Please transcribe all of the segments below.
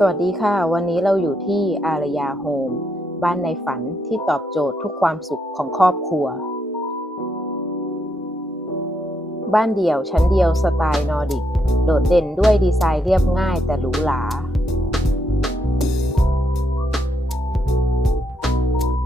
สวัสดีค่ะ วันนี้เราอยู่ที่อารยาโฮม บ้านในฝันที่ตอบโจทย์ทุกความสุขของครอบครัว บ้านเดี่ยวชั้นเดียวสไตล์นอร์ดิก โดดเด่นด้วยดีไซน์เรียบง่ายแต่หรูหรา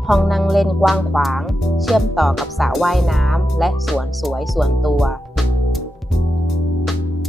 ห้องนั่งเล่นกว้างขวาง เชื่อมต่อกับสระว่ายน้ำและสวนสวยส่วนตัว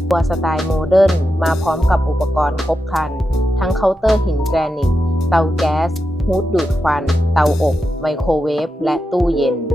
ตัวสไตล์โมเดิร์นมาพร้อมกับอุปกรณ์ครบครัน ทั้งเคาน์เตอร์หินแกรนิต เตาแก๊สฮูดดูดควัน เตาอบ ไมโครเวฟ และตู้เย็น 4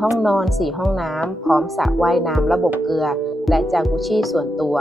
ห้องนอน 4 ห้องน้ำ พร้อมสระว่ายน้ำระบบเกลือ และจากุชี่ส่วนตัว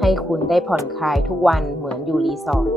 ให้คุณได้ผ่อนคลายทุกวันเหมือนอยู่รีสอร์ท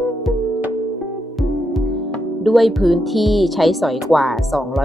ด้วยพื้นที่ใช้สอยกว่า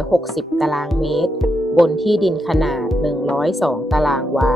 260 ตารางเมตร บนที่ดินขนาด 102 ตารางวา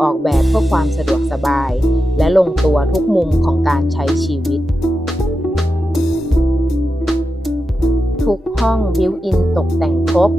ออกแบบเพื่อความสะดวกสบาย และลงตัวทุกมุมของการใช้ชีวิต ทุกห้องบิวอินตกแต่งครบ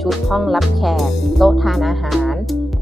ชุดห้องรับแขก โต๊ะทานอาหาร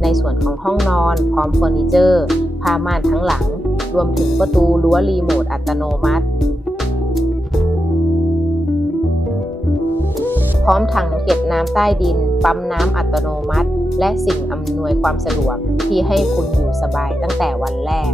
ในส่วนของห้องนอน พร้อมเฟอร์นิเจอร์ผ้าม่านทั้งหลัง รวมถึงประตูรั้วรีโมทอัตโนมัติ พร้อมถังเก็บน้ำใต้ดิน ปั๊มน้ำอัตโนมัติ และสิ่งอำนวยความสะดวกที่ให้คุณอยู่สบายตั้งแต่วันแรก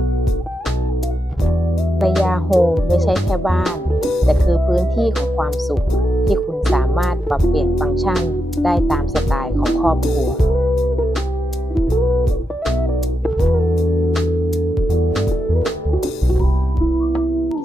ระยาโฮมไม่ใช่แค่บ้าน แต่คือพื้นที่ของความสุข ที่คุณสามารถปรับเปลี่ยนฟังก์ชันได้ตามสไตล์ของครอบครัว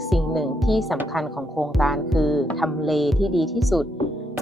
สิ่งหนึ่งที่สำคัญของโครงการคือทำเลที่ดีที่สุด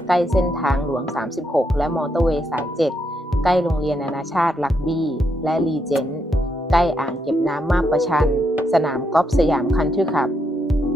ใกล้เส้นทางหลวง 36 และมอเตอร์เวย์สาย 7 ใกล้โรงเรียนนานาชาติลักบี้และรีเจนต์ใกล้อ่างเก็บน้ำมาประชัน สนามกอล์ฟสยามคันทรีคลับ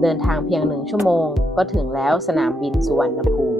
เดินทางเพียงหนึ่งชั่วโมง ก็ถึงแล้วสนามบินสุวรรณภูมิ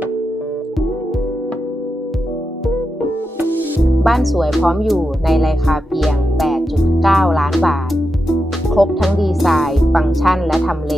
บ้านสวยพร้อมอยู่ในราคาเพียง 8.9 ล้านบาท ครบทั้งดีไซน์ ฟังก์ชันและทำเล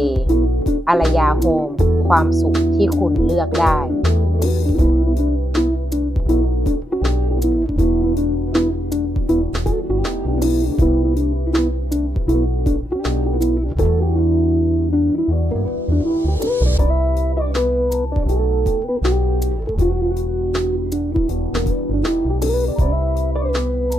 อารยาโฮม ความสุขที่คุณเลือกได้